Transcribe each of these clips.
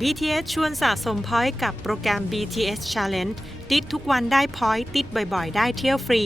BTS ชวนสะสมพอยต์กับโปรแกรม BTS Challenge ติดทุกวันได้พอยต์ติดบ่อยๆ ได้เที่ยวฟรี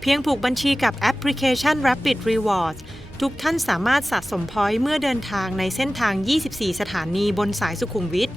เพียงผูกบัญชีกับแอปพลิเคชัน Rapid Rewards ทุกท่านสามารถสะสมพอยต์เมื่อเดินทางในเส้นทาง 24 สถานีบนสายสุขุมวิท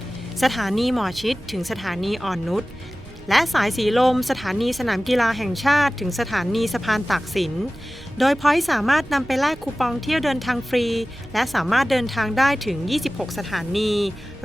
สถานีหมอชิด ถึงสถานีอ่อนนุช และสายสีลม สถานีสนามกีฬาแห่งชาติ ถึงสถานีสะพานตากสิน โดยพอยต์สามารถนำไปแลกคูปองเที่ยวเดินทางฟรี และสามารถเดินทางได้ถึง 26 สถานี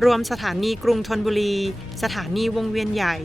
รวมสถานีกรุงธนบุรี สถานีวงเวียนใหญ่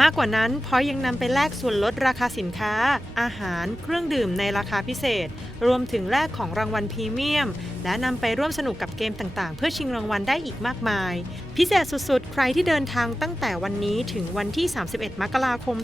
มากกว่านั้นพอยยังนำไปแลกส่วนลดราคาสินค้า อาหาร เครื่องดื่มในราคาพิเศษ รวมถึงแลกของรางวัลพรีเมียม และนำไปร่วมสนุกกับเกมต่างๆ เพื่อชิงรางวัลได้อีกมากมาย พิเศษสุดๆ ใครที่เดินทางตั้งแต่วันนี้ถึงวันที่ 31 มกราคม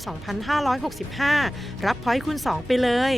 2565 รับพอยคูณ2 ไปเลย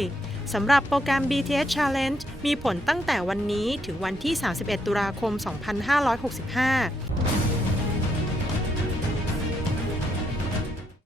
สำหรับโปรแกรม BTS Challenge มีผลตั้งแต่วันนี้ถึงวันที่ 31 ตุลาคม 2565